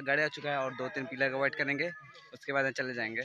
गाड़ी आ चुका है और दो तीन पिलर का वेट करेंगे उसके बाद चले जाएँगे।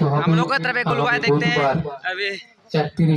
तो हम लोग का तरफ़ एक गुलवा देखते हैं। अभी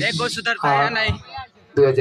एक गोल सुधरता है या नहीं? दो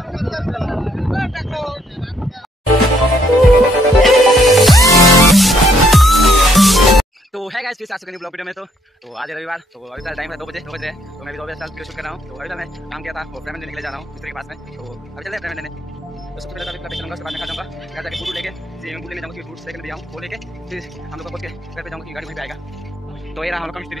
गाइस फिर से आ चुके हैं ब्लॉग वीडियो में तो तो आज है रविवार तो अभी तक टाइम है दो बजे दो बजे। तो मैं भी दो बजे साल शूट कर रहा हूँ। तो अभी तक मैं काम किया था वो पेमेंट देने के लिए जा रहा हूँ, मिस्त्री के पास में। तो अभी चलते हैं पेमेंट देने तो सबसे पहले तो अभी चलूँगा उसके बाद मैं खा जाऊँगा घर जाके फ़ूड लेके स्विमिंग पूल लेने जाऊँगा फ़ूड लेकर भी आऊँ, वो लेके, फिर हम लोग को के घर पे जाऊँगा कि गाड़ी वहीं पे आएगा। तो ये रहा हम लोग का मिस्त्री।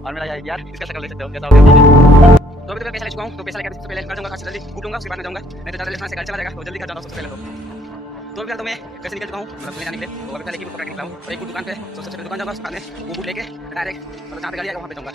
और मेरा यार इसका शक्ल देख सकते हो? कैसा होगा? तो अभी तक पैसा ले चुका हूँ तो पैसा लेकर सबसे पहले जाऊँगा खास जल्दी फूटूँगा उसके बाद में जाऊँगा। नहीं तो ज़्यादा लेना से घर चला जाएगा तो जल्दी कर जाता हूँ सबसे पहले तो। तो अभी तो मैं कैसे निकल चुका हूँ? मतलब जाने के लिए। तो अभी पहले की बुक पकड़ के निकला हूँ। और एक दुकान पे तो सबसे पहले दुकान जाऊँगा। उसके बाद वो बुक लेके डायरेक्ट मतलब जहाँ पे गाड़ी आएगा वहाँ पे जाऊँगा।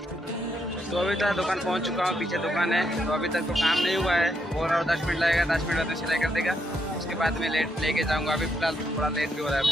तो अभी तक दुकान पहुँच चुका हूँ। पीछे दुकान है। तो अभी तक तो काम नहीं हुआ है। और और दस मिनट लगेगा। दस मिनट बाद में सिलाई कर देगा। उसके बाद में लेट लेके जाऊँगा। अभी फ़िलहाल थोड़ा लेट भी हो रहा है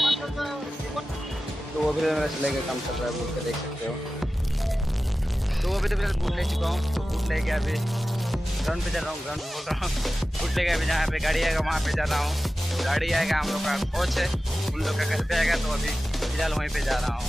तो अभी तो मेरा सिलाई का काम चल रहा है। बूट के देख सकते हो। तो अभी तो फ़िलहाल बूट ले चुका हूँ। तो बूट लेके अभी ग्राउंड पे जा रहा हूँ ग्राउंड बोल रहा हूँ। बूट लेके अभी जहाँ पे गाड़ी आएगा, वहाँ पे जा रहा हूँ। गाड़ी आएगा, हम लोग का कोच है। उन लोग का घर पे आएगा तो अभी फ़िलहाल वहीं पे जा रहा हूँ।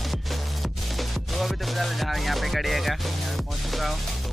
तो अभी तो फ़िलहाल जहाँ यहाँ पे गाड़ी आएगा, यहाँ पहुँच चुका हूँ। तो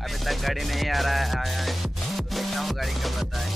अभी तक गाड़ी नहीं आ रहा है, आया है। तो देखता हूँ गाड़ी कब आता है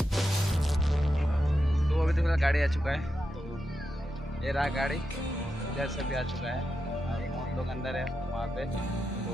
तो अभी तो फ़िलहाल गाड़ी आ चुका है। तो ये रहा गाड़ी, इधर से भी आ चुका है। हम लोग अंदर है वहाँ पे। तो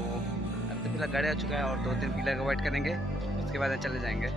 अभी तो फ़िलहाल गाड़ी आ चुका है और दो तीन पिलर का वेट करेंगे। उसके बाद चले जाएँगे।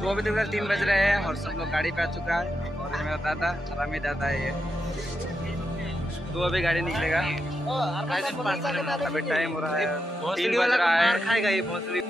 तो अभी तो फ़िलहाल तीन बज रहे हैं और सब लोग गाड़ी पे आ चुका है। और मेरा दादा आरामी दादा है ये। तो अभी गाड़ी निकलेगा। अभी टाइम हो रहा है। तीन बज रहा है। खाएगा ये भोसड़ी।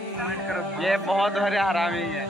ये बहुत बड़े हरामी है।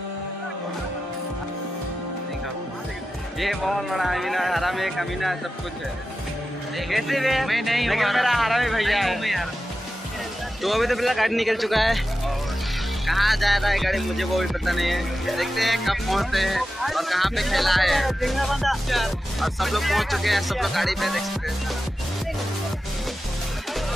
ये बहुत बड़ा अमीना है। हरामी है कमीना है सब कुछ है। कैसे भी मैं नहीं लेकिन मेरा हरामी भैया है। तो अभी तो फ़िलहाल गाड़ी निकल चुका है। कहाँ जा रहा है गाड़ी? मुझे वो भी पता नहीं है। देखते हैं कब पहुँचते हैं और कहाँ पे खेला है। और सब लोग पहुँच चुके हैं सब लोग गाड़ी पे देख सकते हैं।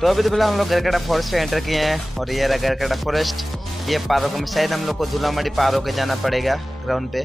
तो अभी तो फ़िलहाल हम लोग गरकटा फॉरेस्ट पे एंटर किए हैं और ये रहा गरकटा फॉरेस्ट ये पारों में शायद हम लोग को धूलामाड़ी पारों के जाना पड़ेगा ग्राउंड पे।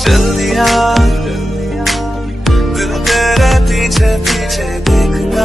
चल दिया दिल तेरे पीछे पीछे देखता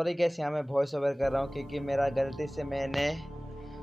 सॉरी कैसे यहाँ मैं वॉइस ओवर कर रहा हूँ क्योंकि मेरा गलती से मैंने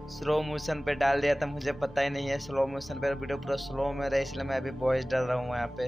स्लो मोशन पे डाल दिया था, मुझे पता ही नहीं है स्लो मोशन पे वीडियो पूरा स्लो में रहा, इसलिए मैं अभी वॉइस डाल रहा हूँ यहाँ पे।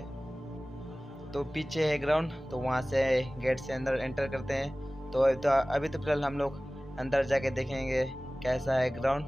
तो पीछे है ग्राउंड तो वहाँ से गेट से अंदर एंटर करते हैं। तो अभी तो अभी तो फ़िलहाल हम लोग अंदर जाके देखेंगे कैसा है ग्राउंड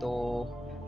तो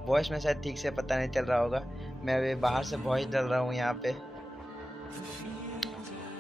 वॉइस में शायद ठीक से पता नहीं चल रहा होगा। मैं अभी बाहर से वॉइस डाल रहा हूँ यहाँ पे।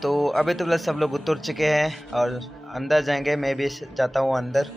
तो अभी तो फ़िलहाल सब लोग उतर चुके हैं और अंदर जाएँगे, मैं भी जाता हूँ अंदर।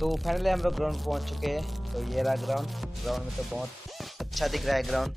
तो फाइनली हम लोग ग्राउंड पहुँच चुके हैं। तो ये रहा ग्राउंड ग्राउंड में तो बहुत अच्छा दिख रहा है ग्राउंड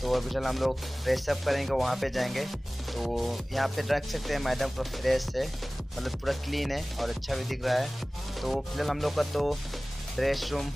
तो अभी चल हम लोग फ्रेश अप करेंगे, वहाँ पे जाएँगे। तो यहाँ पे रख सकते हैं मैडम पूरा फ्रेश है मतलब पूरा क्लीन है और अच्छा भी दिख रहा है। तो फ़िलहाल हम लोग का तो ड्रेस रूम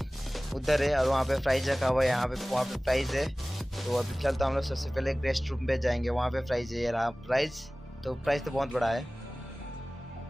उधर है और वहाँ पे प्राइज रखा हुआ है। यहाँ पे वहाँ पे प्राइज है। तो अभी फ़िलहाल तो हम लोग सबसे पहले गेस्ट रूम पे जाएँगे। वहाँ पे प्राइज है ये रहा प्राइज तो प्राइस तो बहुत बड़ा है।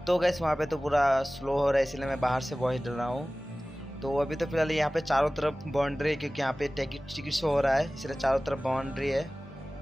तो गैस वहाँ पे तो पूरा स्लो हो रहा है, इसलिए मैं बाहर से वॉइस डर रहा हूँ। तो अभी तो फ़िलहाल यहाँ पे चारों तरफ़ बाउंड्री है, क्योंकि यहाँ पे टिकट टिकट शो हो रहा है, इसलिए चारों तरफ़ बाउंड्री है।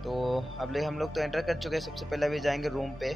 तो अब हम लोग तो एंटर कर चुके हैं। सबसे पहले अभी जाएँगे रूम पे।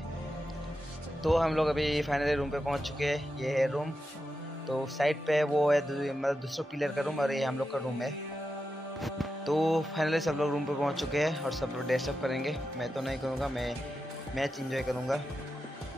तो हम लोग अभी फाइनली रूम पे पहुँच चुके हैं। ये है रूम तो साइड पे वो है मतलब दूसरा पिलर का रूम और ये हम लोग का रूम है। तो फाइनली सब लोग रूम पे पहुँच चुके हैं और सब लोग ड्रेसअप करेंगे। मैं तो नहीं करूँगा, मैं मैच इंजॉय करूँगा।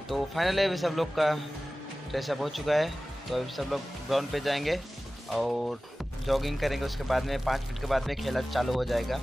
तो फाइनली अभी सब लोग का ड्रेसअप हो चुका है। तो अभी सब लोग ग्राउंड पे जाएँगे और जॉगिंग करेंगे। उसके बाद में पाँच मिनट के बाद में खेला चालू हो जाएगा।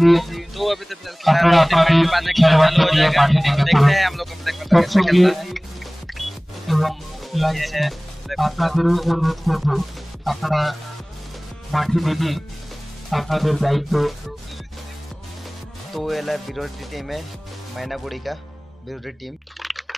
तो अभी तो फिलहाल खेला तीन मिनट के बाद में खेला चालू हो जाएगा देखते हैं हम लोग को ब्लैक पता कैसे खेलता है तो ये है Black Panther। আপনাদেরও অনুরোধ করব আপনারা মাঠে নেমে আপনাদের দায়িত্ব तो एला विरोधी टीम है मैनागुड़ी का विरोधी टीम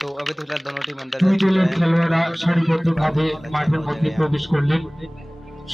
তো अभी तो फिलहाल दोनों टीम अंदर দুই जा चुके দলের हैं খেলোয়াড়রা সারিবদ্ধভাবে মাঠের মধ্যে প্রবেশ করলেন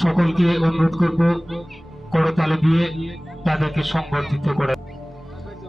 সকলকে অনুরোধ করব করতালে দিয়ে তাদেরকে সংবর্ধিত করা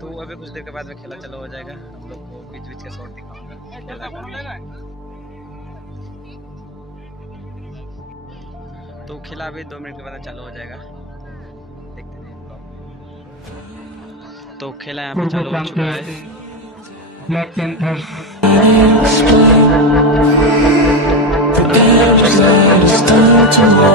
तो अभी कुछ देर के बाद में खेला चालू हो जाएगा हम लोग को बीच बीच के शॉट दिखाऊंगा खेला का। तो खेला अभी दो मिनट के बाद चालू हो जाएगा देखते रहिए vlog में। तो खेला यहाँ पे পূর্ব चालू हो প্রান্তে चुका है ব্ল্যাক প্যান্থার্স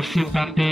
পশ্চিম প্রান্তে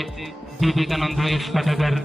বিবেকানন্দ ইস্পাতাগার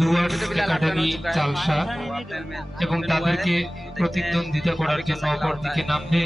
ডুয়ার্স একাডেমি চালসা এবং তাদেরকে প্রতিদ্বন্দ্বিতা করার জন্য অপর দিকে নামলে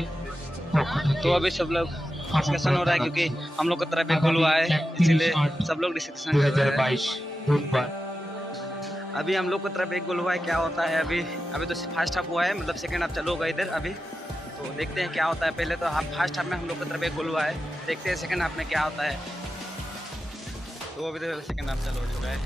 পক্ষ থেকে तो अभी सब लोग डिस्कशन हो रहा है क्योंकि हम लोग की तरफ एक गोल हुआ है इसलिए सब लोग डिस्कशन দুই कर হাজার रहे हैं বাইশ বুধবার अभी हम लोग की तरफ एक गोल हुआ है क्या होता है अभी अभी तो फर्स्ट हाफ हुआ है मतलब सेकंड हाफ चालू होगा इधर अभी तो देखते हैं क्या होता है पहले तो हाफ फर्स्ट हाफ में हम लोग की तरफ एक गोल हुआ है देखते हैं सेकंड हाफ में क्या होता है तो अभी तो सेकंड हाफ़ चालू हो चुका है।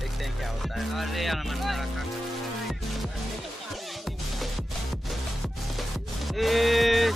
देखते हैं क्या होता है। अरे यार मन रखा ए।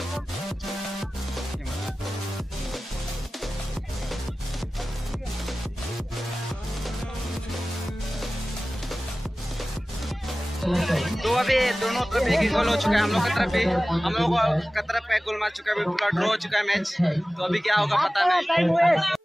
तो अभी दोनों तरफ़ एक गोल हो चुका है हम लोग की तरफ़ भी। हम लोग की तरफ़ एक गोल मार चुका है पूरा ड्रॉ हो चुका है मैच तो अभी क्या होगा पता नहीं।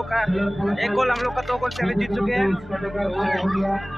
लोग का एक गोल हम लोग का दो गोल से अभी जीत चुके हैं तो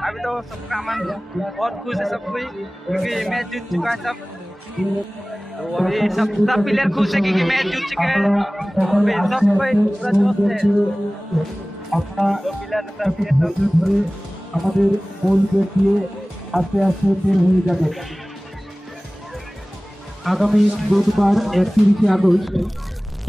अभी तो सबका मन बहुत खुश है सब कोई क्योंकि मैच जीत चुका है सब तो अभी सब सब प्लेयर खुश है क्योंकि मैच जीत चुके हैं अभी सब कोई पूरा जोश है আপনারা दो प्लेयर सब ये सब আমাদের গোলকে দিয়ে আস্তে আস্তে বের হয়ে যাবে আগামী বুধবার একত্রিশে আগস্ট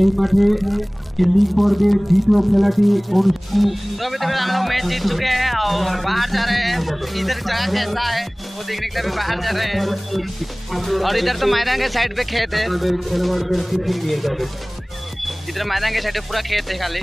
এই মাঠে लीग पर्वे टी ट्वेल्व खेला की और तो अभी तो तक हम लोग मैच जीत चुके हैं और बाहर जा रहे हैं। इधर जगह कैसा है, वो देखने के लिए भी बाहर जा रहे हैं। और इधर तो मैदान के साइड पे खेत है। इधर मैदान के साइड पे पूरा खेत है खाली।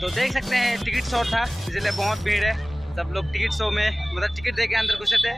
तो देख सकते हैं टिकट शो था, इसलिए बहुत भीड़ है। सब लोग टिकट शो में मतलब टिकट दे के अंदर घुसे थे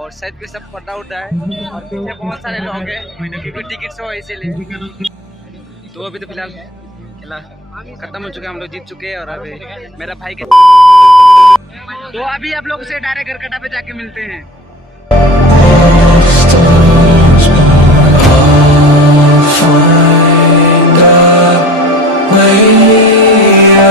और साइड पे सब पर्दा उठा है। और पीछे बहुत सारे लोग हैं क्योंकि टिकट शो है इसीलिए। तो अभी तो फ़िलहाल खेला खत्म हो चुका है, हम लोग जीत चुके हैं और अभी मेरा भाई के तो अभी आप लोग से डायरेक्ट गरकटा पे जाके मिलते हैं।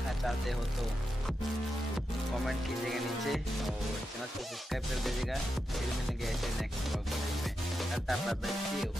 देखना चाहते हो तो कमेंट कीजिएगा नीचे और चैनल को सब्सक्राइब कर दीजिएगा। फिर मिलेंगे ऐसे नेक्स्ट ब्लॉग में। करता अपना यू